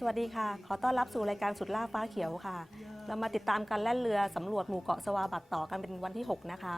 สวัสดีค่ะ ขอต้อนรับสู่รายการสุดล่าฟ้าเขียวค่ะ เรามาติดตามการแล่นเรือสำรวจหมู่เกาะสวาบัตต่อกันเป็นวันที่ 6 นะคะ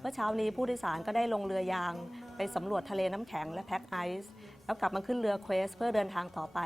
เมื่อเช้านี้ผู้โดยสารก็ได้ลงเรือยาง ไปสำรวจทะเลน้ำแข็งและแพ็คไอซ์แล้วกลับมาขึ้นเรือเควสเพื่อเดินทางต่อไป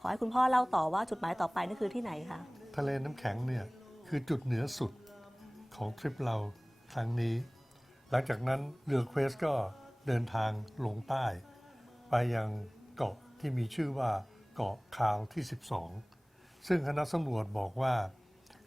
ขอให้คุณพ่อเล่าต่อว่าจุดหมายต่อไปนี่นคือที่ไหนคะ ทะเลน้ำแข็งเนี่ยคือจุดเหนือสุดของทริปเราครั้งนี้ หลังจากนั้นเรือเควสก็เดินทางลงใต้ ไปยังเกาะที่มีชื่อว่า เกาะคาวที่ 12 ซึ่งคณะสำรวจบอกว่า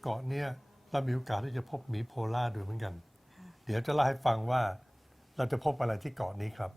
เกาะเนี้ยเรามีโอกาสที่จะพบหมีโพล่าด้วยเหมือนกัน เดี๋ยวจะเล่าให้ฟังว่าเราจะพบอะไรที่เกาะนี้ครับ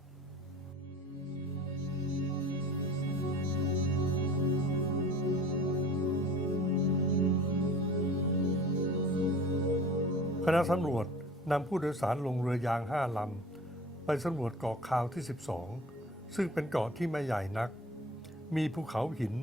คณะสำรวจนำผู้โดยสารลงเรือยางห้าลำ ไปสำรวจเกาะคาวที่ 12 ซึ่งเป็นเกาะที่ไม่ใหญ่นัก มีภูเขาหิน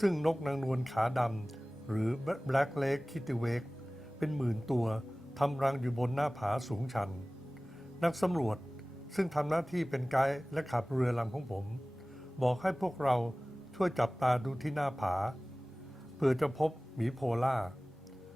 ซึ่งนกนางนวลขาดำหรือ Black Lake Kittiwake เป็นหมื่นตัวทำรังอยู่บนหน้าผาสูงชัน นักสำรวจซึ่งทำหน้าที่เป็นไกด์และขับเรือลำของผม บอกให้พวกเราช่วยจับตาดูที่หน้าผาเพื่อจะพบหมีโพล่า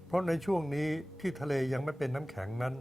เพราะในช่วงนี้ที่ทะเลยังไม่เป็นน้ำแข็งนั้น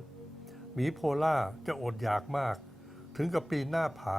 หมีโพล่าจะอดอยากมาก ถึงกับปีนหน้าผา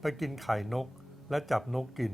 ไปกินไข่นกและจับนกกิน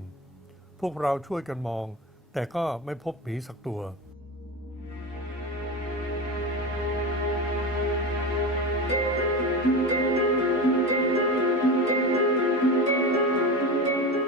พวกเราช่วยกันมอง แต่ก็ไม่พบหมีสักตัว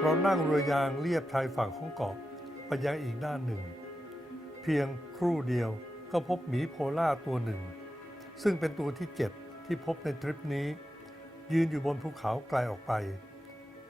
เรานั่งเรือยางเลียบชายฝั่งของเกาะไปยังอีกด้านหนึ่ง เพียงครู่เดียวก็พบหมีโพล่าตัวหนึ่ง ซึ่งเป็นตัวที่เจ็ดที่พบในทริปนี้ ยืนอยู่บนภูเขาไกลออกไป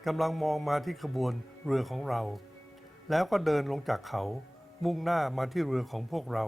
กำลังมองมาที่ขบวนเรือของเรา แล้วก็เดินลงจากเขามุ่งหน้ามาที่เรือของพวกเรา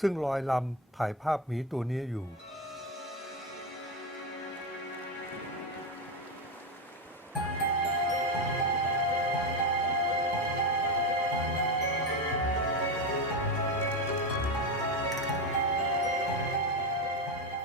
ซึ่งลอยลำถ่ายภาพหมีตัวนี้อยู่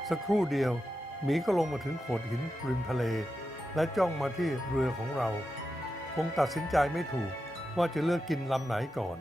สักครู่เดียว หมีก็ลงมาถึงโขดหินริมทะเล และจ้องมาที่เรือของเรา คงตัดสินใจไม่ถูก ว่าจะเลือกกินลำไหนก่อน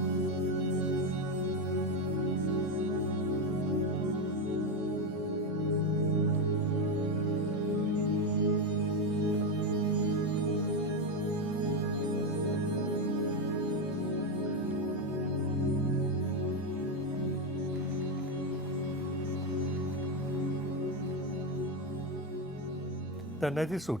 แต่ในที่สุด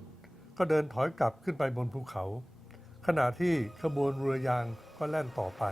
ก็เดินถอยกลับขึ้นไปบนภูเขา ขณะที่ขบวนเรือยางก็แล่นต่อไป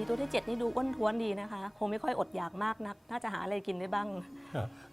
ีตัวที่ 7 นี่ดูอ้วนท้วนดีนะคะ คงไม่ค่อยอดอยากมากนัก น่าจะหาอะไรกินได้บ้าง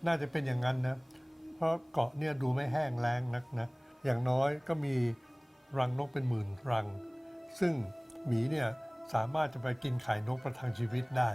น่าจะเป็นอย่างนั้นนะ เพราะเกาะเนี่ยดูไม่แห้งแล้งนักนะ อย่างน้อยก็มีรังนกเป็นหมื่นรัง ซึ่งหมีเนี่ยสามารถจะไปกินไข่นกประทังชีวิตได้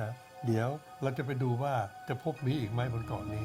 นะเดี๋ยวเราจะไปดูว่าจะพบหมีอีกไหมบนเกาะนี้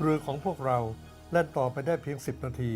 เรือของพวกเราแล่นต่อไปได้เพียง 10 นาที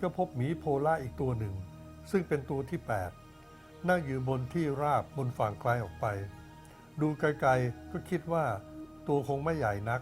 ก็พบหมีโพล่าอีกตัวหนึ่ง ซึ่งเป็นตัวที่ 8 นั่งอยู่บนที่ราบบนฝั่งไกลออกไป ดูไกลๆก็คิดว่าตัวคงไม่ใหญ่นัก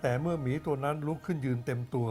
แต่เมื่อหมีตัวนั้นลุกขึ้นยืนเต็มตัว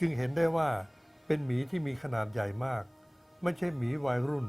จึงเห็นได้ว่าเป็นหมีที่มีขนาดใหญ่มาก ไม่ใช่หมีวัยรุ่น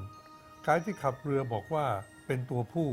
กด์ที่ขับเรือบอกว่าเป็นตัวผู้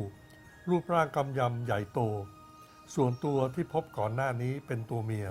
รูปร่างกำยำใหญ่โต ส่วนตัวที่พบก่อนหน้านี้เป็นตัวเมีย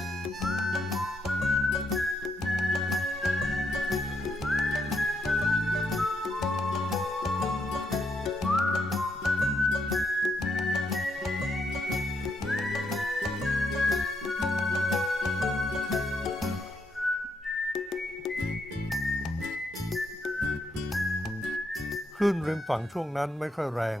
คลื่นริมฝั่งช่วงนั้นไม่ค่อยแรง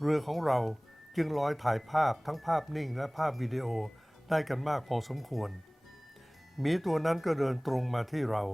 เรือของเราจึงลอยถ่ายภาพทั้งภาพนิ่งและภาพวิดีโอได้กันมากพอสมควร หมีตัวนั้นก็เดินตรงมาที่เรา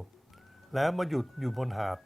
แล้วมาหยุดอยู่บนหาด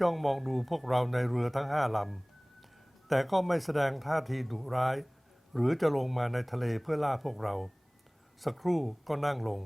จ้องมองดูพวกเราในเรือทั้งห้าลำ แต่ก็ไม่แสดงท่าทีดุร้าย หรือจะลงมาในทะเลเพื่อล่าพวกเรา สักครู่ก็นั่งลง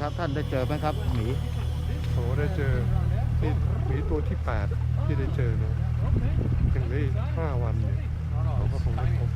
นไงครับ ท่านได้เจอไหมครับหมีโอ้ได้เจอนี่หมีตัวที่ 8 ที่ได้เจอนะถึงได้5วันเนี่ยเราก็คงได้พบ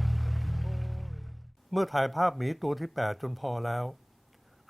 เมื่อถ่ายภาพหมีตัวที่ 8 จนพอแล้ว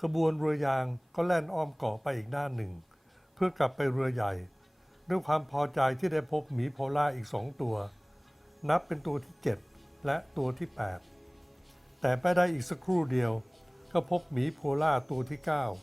ขบวนเรือยางก็แล่นอ้อมเกาะไปอีกด้านหนึ่ง เพื่อกลับไปเรือใหญ่ ด้วยความพอใจที่ได้พบหมีโพล่าอีกสองตัว นับเป็นตัวที่ 7 และตัวที่ 8 แต่ไปได้อีกสักครู่เดียว ก็พบหมีโพล่าตัวที่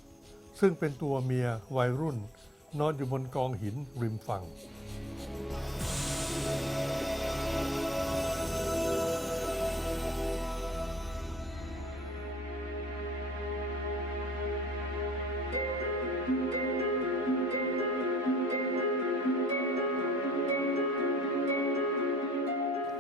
9 ซึ่งเป็นตัวเมียวัยรุ่น นอนอยู่บนกองหินริมฝั่ง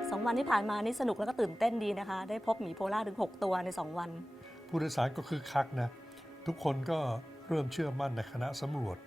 สองวันที่ผ่านมานี่สนุกแล้วก็ตื่นเต้นดีนะคะ ได้พบหมีโพล่าถึง 6 ตัวใน 2 วัน ผู้โดยสารก็คือคักนะ ทุกคนก็เริ่มเชื่อมั่นในคณะสำรวจ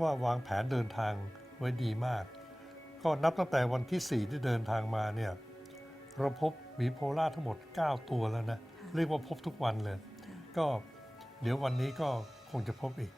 ว่าวางแผนเดินทางไว้ดีมาก ก็นับตั้งแต่วันที่ 4 ที่เดินทางมาเนี่ยเราพบหมีโพล่าทั้งหมด 9 ตัวแล้วนะ เรียกว่าพบทุกวันเลย ก็เดี๋ยววันนี้ก็คงจะพบอีก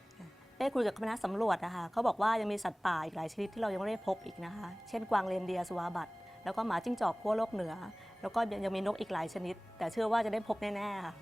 ได้คุยกับคณะสำรวจนะคะเขาบอกว่ายังมีสัตว์ป่าอีกหลายชนิดที่เรายังไม่ได้พบอีกนะคะ เช่นกวางเรนเดียร์สวาบัตแล้วก็หมาจิ้งจอกขั้วโลกเหนือ แล้วก็ยังมีนกอีกหลายชนิด แต่เชื่อว่าจะได้พบแน่ๆค่ะ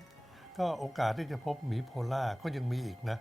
ก็โอกาสที่จะพบหมีโพล่าก็ยังมีอีกนะ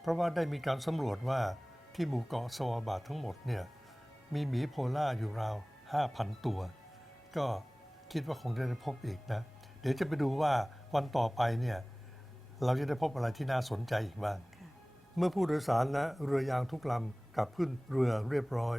เพราะว่าได้มีการสำรวจว่าที่หมู่เกาะสวาบาตทั้งหมดเนี่ยมีหมีโพล่าอยู่ราว 5,000 ตัว ก็คิดว่าคงจะได้พบอีกนะ เดี๋ยวจะไปดูว่าวันต่อไปเนี่ยเราจะได้พบอะไรที่น่าสนใจอีกบ้างค่ะเมื่อผู้โดยสารและเรือยางทุกลำกลับขึ้นเรือเรียบร้อย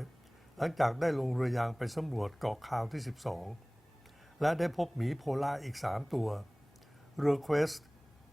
หลังจากได้ลงเรือยางไปสำรวจเกาะคาวที่ 12 และได้พบหมีโพล่าอีก 3 ตัว เรือเควส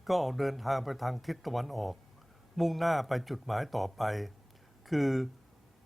ก็ออกเดินทางไปทางทิศตะวันออก มุ่งหน้าไปจุดหมายต่อไป คือ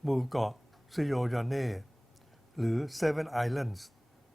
หมู่เกาะซิโยยาเน่หรือ Seven Islands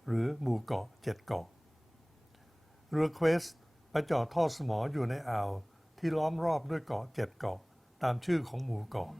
หรือหมู่เกาะเจ็ดเกาะ เรือเควสไปจอดท่อสมออยู่ในอ่าวที่ล้อมรอบด้วยเกาะเจ็ดเกาะตามชื่อของหมู่เกาะ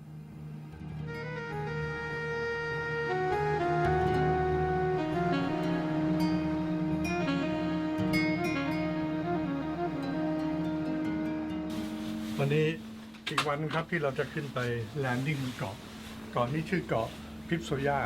นี้อีกวันครับที่เราจะขึ้นไปแลนดิ้งบนเกาะเกาะนี้ชื่อเกาะพิปโซยา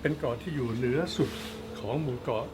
เป็นเกาะที่อยู่เหนือสุดของหมู่เกาะ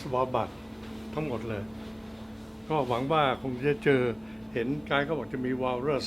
สวาบัตทั้งหมดเลย ก็หวังว่าคงจะเจอเห็นกายเขาบอกจะมีวอลรัส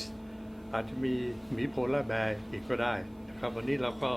อาจจะมีหมีโพลาร์แบร์อีกก็ได้นะครับวันนี้เราก็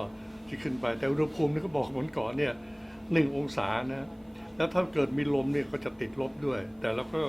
จะขึ้นไปแต่อุณหภูมินี่ก็บอกบนเกาะเนี่ยหนึ่งองศานะแล้วถ้าเกิดมีลมเนี่ยก็จะติดลบด้วย แต่เราก็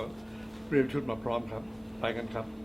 เตรียมชุดมาพร้อมครับ ไปกันครับ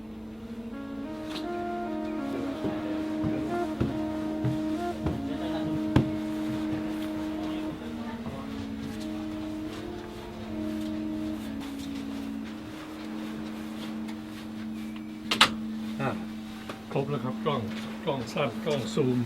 ซูม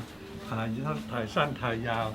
ถ่ายสั้นถ่ายสั้นถ่ายยาว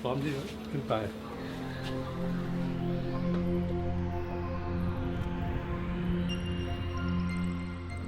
พร้อมที่จะขึ้นไป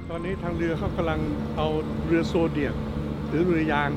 ตอนนี้ทางเรือเขากำลังเอาเรือโซเดียกหรือเรือยาง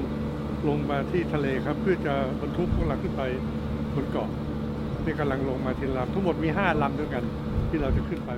ลงมาที่ทะเลครับ เพื่อจะบรรทุกพวกเราขึ้นไปบนเกาะนี่กำลังลงมาทีละลำทั้งหมดมีห้าลำด้วยกันที่เราจะขึ้นไป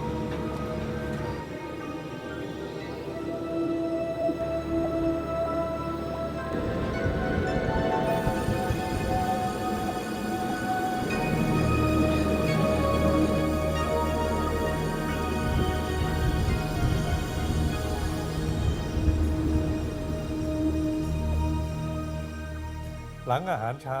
หลังอาหารเช้า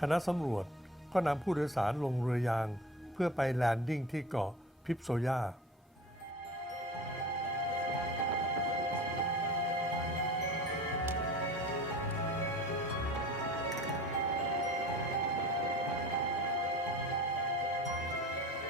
คณะสำรวจก็นำผู้โดยสารลงเรือยาง เพื่อไปแลนดิ้งที่เกาะพิปโซยา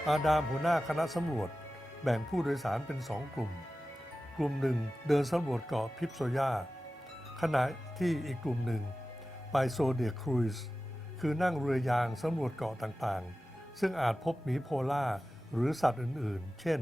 อาดามหัวหน้าคณะสำรวจแบ่งผู้โดยสารเป็นสองกลุ่ม กลุ่มหนึ่งเดินสำรวจเกาะพิปโซยาขณะที่อีกกลุ่มหนึ่ง ไปโซเดียครูซคือนั่งเรือยางสำรวจเกาะต่างๆ ซึ่งอาจพบหมีโพล่าหรือสัตว์อื่นๆ เช่น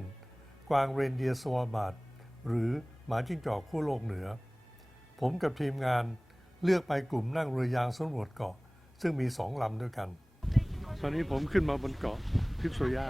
กวางเรนเดียสวาบาดหรือหมาจิ้งจอกขั้วโลกเหนือ ผมกับทีมงานเลือกไปกลุ่มนั่งเรือยางสำรวจเกาะ ซึ่งมีสองลำด้วยกัน ตอนนี้ผมขึ้นมาบนเกาะพิปโซยา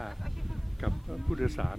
กับผู้โดยสาร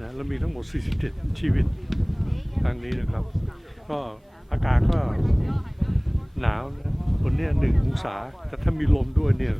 นะแล้วมีทั้งหมด 47 ชีวิตทางนี้นะครับ ก็อากาศก็ หนาวนะคนเนี้ยหนึ่งองศา แต่ถ้ามีลมด้วยเนี่ย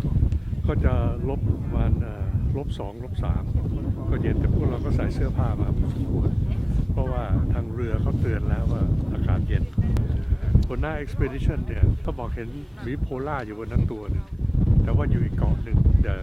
ก็จะลบมาณเอ่อลบสองลบสามก็เย็นแต่พวกเราก็ใส่เสื้อผ้ามาพอสมควรเพราะว่าทางเรือเขาเตือนแล้วว่าอากาศเย็นหัวหน้า expedition เนี่ยเขาบอกเห็นหมีโพล่าอยู่บนนั้นตัวหนึงแต่ว่าอยู่อีกเกาะหนึ่งเดี๋ยว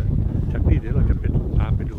จากนี้เดี๋ยวเราจะเป็นตามไปดู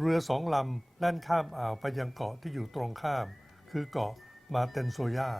เรือสองลำแล่นข้ามอ่าวไปยังเกาะที่อยู่ตรงข้าม คือเกาะมาเตนโซยา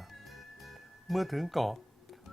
เมื่อถึงเกาะ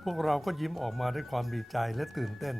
พวกเราก็ยิ้มออกมาด้วยความดีใจและตื่นเต้น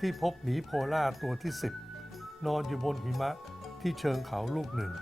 ที่พบหมีโพล่าตัวที่ 10 นอนอยู่บนหิมะที่เชิงเขาลูกหนึ่ง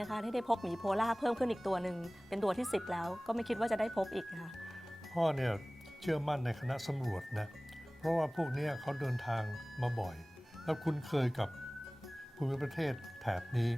นะคะที่ได้พบหมีโพล่าเพิ่มขึ้นอีกตัวหนึ่งเป็นตัวที่ 10 แล้ว ก็ไม่คิดว่าจะได้พบอีกค่ะพ่อเนี่ยเชื่อมั่นในคณะสำรวจนะเพราะว่าพวกนี้เขาเดินทางมาบ่อย แล้วคุ้นเคยกับภูมิประเทศแถบนี้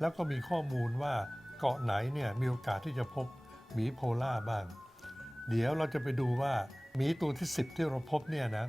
แล้วก็มีข้อมูลว่าเกาะไหนเนี่ยมีโอกาสที่จะพบหมีโพล่าบ้าง เดี๋ยวเราจะไปดูว่าหมีตัวที่ 10 ที่เราพบเนี่ยนะ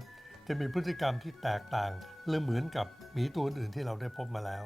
จะมีพฤติกรรมที่แตกต่างหรือเหมือนกับหมีตัวอื่นที่เราได้พบมาแล้ว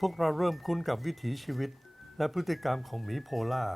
พวกเราเริ่มคุ้นกับวิถีชีวิต และพฤติกรรมของหมีโพล่า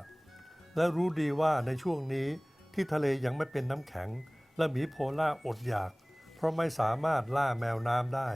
และรู้ดีว่าในช่วงนี้ที่ทะเลยังไม่เป็นน้ำแข็ง และหมีโพล่าอดอยาก เพราะไม่สามารถล่าแมวน้ำได้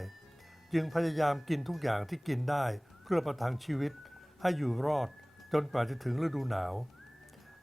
จึงพยายามกินทุกอย่างที่กินได้เพื่อประทังชีวิต ให้อยู่รอดจนกว่าจะถึงฤดูหนาว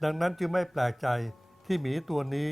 ดังนั้นจึงไม่แปลกใจที่หมีตัวนี้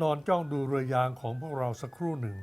นอนจ้องดูเรือยางของพวกเราสักครู่หนึ่ง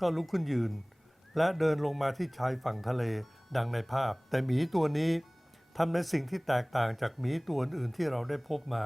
ก็ลุกขึ้นยืน และเดินลงมาที่ชายฝั่งทะเล ดังในภาพ แต่หมีตัวนี้ทำในสิ่งที่แตกต่างจากหมีตัวอื่นที่เราได้พบมา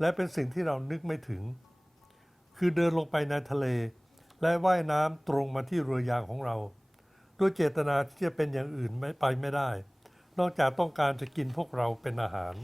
และเป็นสิ่งที่เรานึกไม่ถึง คือเดินลงไปในทะเล และว่ายน้ำตรงมาที่เรือยางของเราด้วยเจตนาที่จะเป็นอย่างอื่นไม่ไปไม่ได้ นอกจากต้องการจะกินพวกเราเป็นอาหาร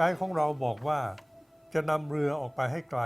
กด์ของเราบอกว่า จะนำเรือออกไปให้ไกล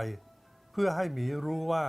เพื่อให้หมีรู้ว่า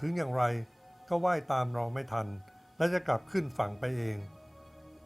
ถึงอย่างไรก็ว่ายตามเราไม่ทัน และจะกลับขึ้นฝั่งไปเอง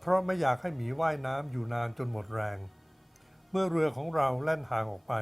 เพราะไม่อยากให้หมีว่ายน้ำอยู่นานจนหมดแรง เมื่อเรือของเราแล่นห่างออกไป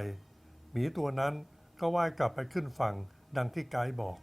หมีตัวนั้นก็ว่ายกลับไปขึ้นฝั่งดังที่ไกด์บอก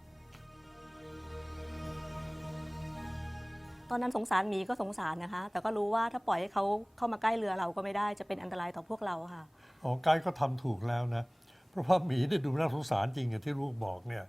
ตอนนั้นสงสารหมีก็สงสารนะคะ แต่ก็รู้ว่าถ้าปล่อยให้เขาเข้ามาใกล้เรือเราก็ไม่ได้จะเป็นอันตรายต่อพวกเราค่ะ อ๋อไกด์ก็ทำถูกแล้วนะ เพราะว่าหมีได้ดูน่าสงสารจริงอย่างที่ลูกบอกเนี่ย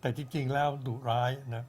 แต่จริง ๆ แล้วดุร้ายนะ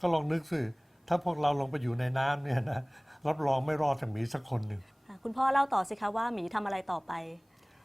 ก็ลองนึกสิถ้าพวกเราลงไปอยู่ในน้ำเนี่ยนะรับรองไม่รอดจากหมีสักคนหนึ่งค่ะคุณพ่อเล่าต่อสิคะว่าหมีทำอะไรต่อไป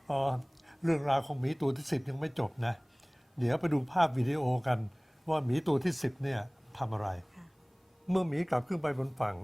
อ๋อเรื่องราวของหมีตัวที่สิบยังไม่จบนะ เดี๋ยวไปดูภาพวิดีโอกันว่าหมีตัวที่สิบเนี่ยทำอะไรค่ะเมื่อหมีกลับขึ้นไปบนฝั่ง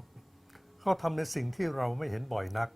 เขาทำในสิ่งที่เราไม่เห็นบ่อยนัก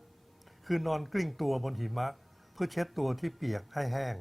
คือนอนกลิ้งตัวบนหิมะ เพื่อเช็ดตัวที่เปียกให้แห้ง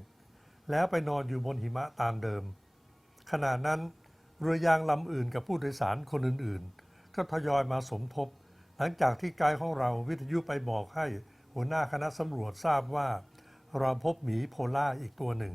แล้วไปนอนอยู่บนหิมะตามเดิม ขณะนั้นเรือยางลำอื่นกับผู้โดยสารคนอื่นๆ ก็ทยอยมาสมทบ หลังจากที่ไกด์ของเราวิทยุไปบอกให้หัวหน้าคณะสำรวจทราบว่า เราพบหมีโพล่าอีกตัวหนึ่ง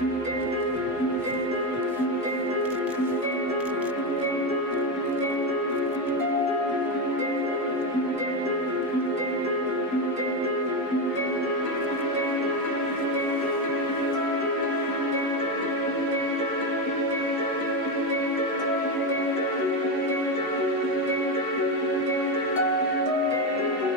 กา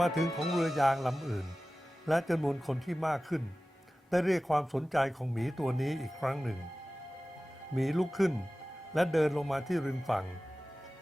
มาถึงของเรือยางลำอื่น และจำนวนคนที่มากขึ้น ได้เรียกความสนใจของหมีตัวนี้อีกครั้งหนึ่ง หมีลุกขึ้นและเดินลงมาที่ริมฝั่ง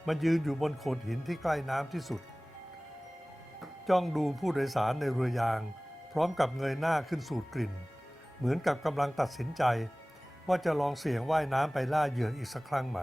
มันยืนอยู่บนโขดหินที่ใกล้น้ำที่สุด จ้องดูผู้โดยสารในเรือยาง พร้อมกับเงยหน้าขึ้นสูดกลิ่น เหมือนกับกำลังตัดสินใจ ว่าจะลองเสี่ยงว่ายน้ำไปล่าเหยื่ออีกสักครั้งไหม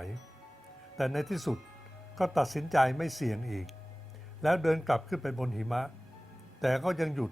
แต่ในที่สุดก็ตัดสินใจไม่เสี่ยงอีก แล้วเดินกลับขึ้นไปบนหิมะ แต่ก็ยังหยุด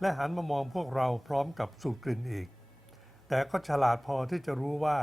และหันมามองพวกเราพร้อมกับสูดกลิ่นอีก แต่ก็ฉลาดพอที่จะรู้ว่า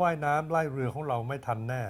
ว่ายน้ำไล่เรือของเราไม่ทันแน่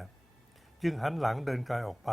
จึงหันหลังเดินไกลออกไป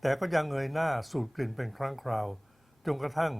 แต่ก็ยังเงยหน้าสูดกลิ่นเป็นครั้งคราวจนกระทั่ง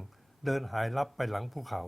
เดินหายลับไปหลังภูเขา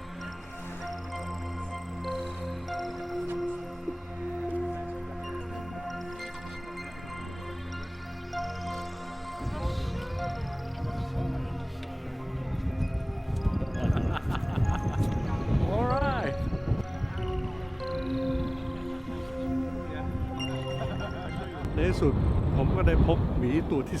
สุดผมก็ได้พบหมีตัวที่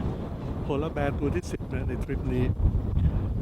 10โพลาแบร์ตัวที่ 10นะในทริปนี้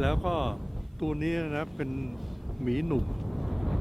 แล้วก็ตัวนี้นะเป็นหมีหนุ่ม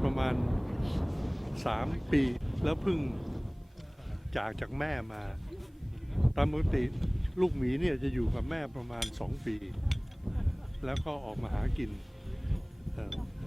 ประมาณ 3 ปี แล้วเพิ่งจากจากแม่มา ตามปกติลูกหมีเนี่ยจะอยู่กับแม่ประมาณ 2 ปี แล้วก็ออกมาหากิน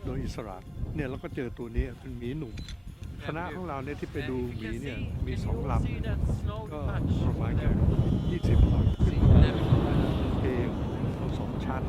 โดยอิสระเนี่ยเราก็เจอตัวนี้เป็นหมีหนุ่ม คณะของเราเนี่ยที่ไปดูหมีเนี่ยมีสองลำก็ประมาณแค่ยี่สิบลำเพลงทั้งสองชั้น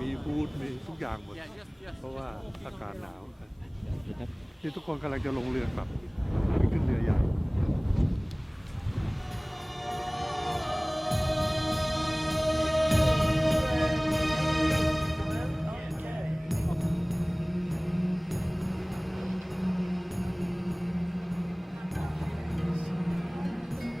มีบูธมีทุกอย่างหมด เพราะว่าอากาศหนาวนี่ทุกคนกำลังจะลงเรือกลับ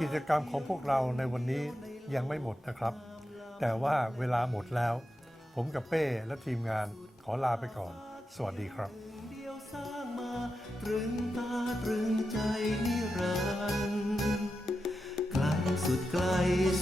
กิจกรรมของพวกเราในวันนี้ยังไม่หมดนะครับ แต่ว่าเวลาหมดแล้ว ผมกับเป้และทีมงานขอลาไปก่อน สวัสดีครับตรึงตาตรึงใจนิรันดร์ไกลสุดไกล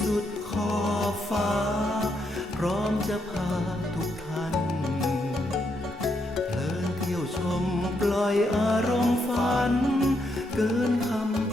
สุดขอบฟ้า พร้อมจะพาทุกท่านเพลินเที่ยวชมปล่อยอารมณ์ฝัน เกินคำ